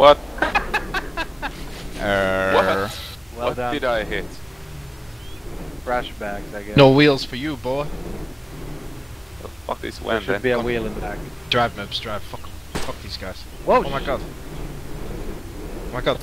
What? Uh, What? Well what done. did I hit? Crash bags, I guess. no wheels for you, boy. The fuck is There should then? be a Come- wheel in the back. Drive, Mebs, drive. Fuck, fuck these guys. Whoa! Oh my god. Oh my god.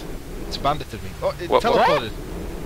It's bandited me. Oh, it What- what? teleported.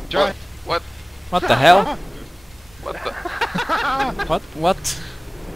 Drive. What? What the hell? What the? What? What?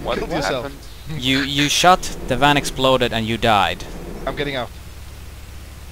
What Killed yourself. happened? You you shot, the van exploded, and you died. I'm getting out.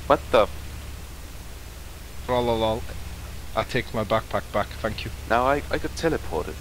What the? Lol, lol, lol. I take my backpack back, thank you. Now I I got teleported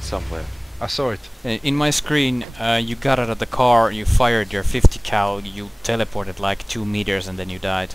somewhere. I saw it. Uh, In my screen, uh, you got out of the car, you fired your 50 cal, you teleported like two meters, and then you died.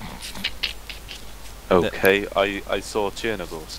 Okay, I I saw Chernogorsk.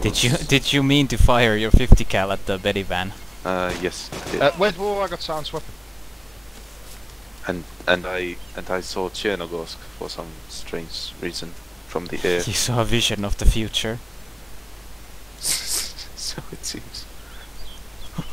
Did you did you mean to fire your 50 cal at the Betty van? Uh, yes, I did. Uh, wait, whoa, I got sounds weapon. And and I and I saw Chernogorsk for some strange reason from the air. You saw a vision of the future. so it seems.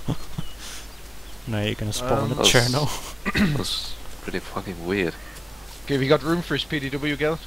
Now you're gonna spawn Um, a Cherno. It was pretty fucking weird. Okay, we got room for his PDW, Gel?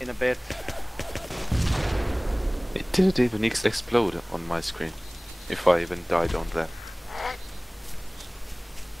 In a bit. It didn't even ex explode on my screen. If I even died on that.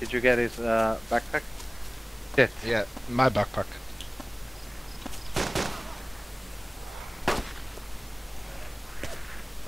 Did you get his uh, backpack? Yes. Yeah, my backpack.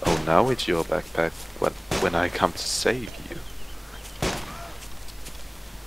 Oh, now it's your backpack. When when I come to save you.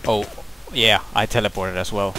Oh, yeah, I teleported as well.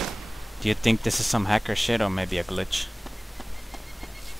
Do you think this is some hacker shit or maybe a glitch?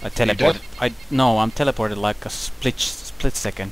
I dead? teleported. I no, I'm teleported like a split split second.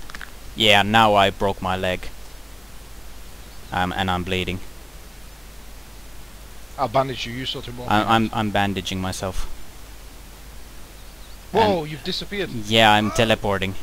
Yeah, now I broke my leg. Um, and I'm bleeding. I'll bandage you, you sort of more. I'm I'm I'm bandaging myself. Whoa, you've disappeared. Yeah, I'm teleporting.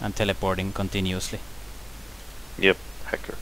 I'm teleporting continuously. Yep, hacker.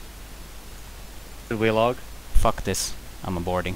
Did we log? Fuck this. I'm aborting.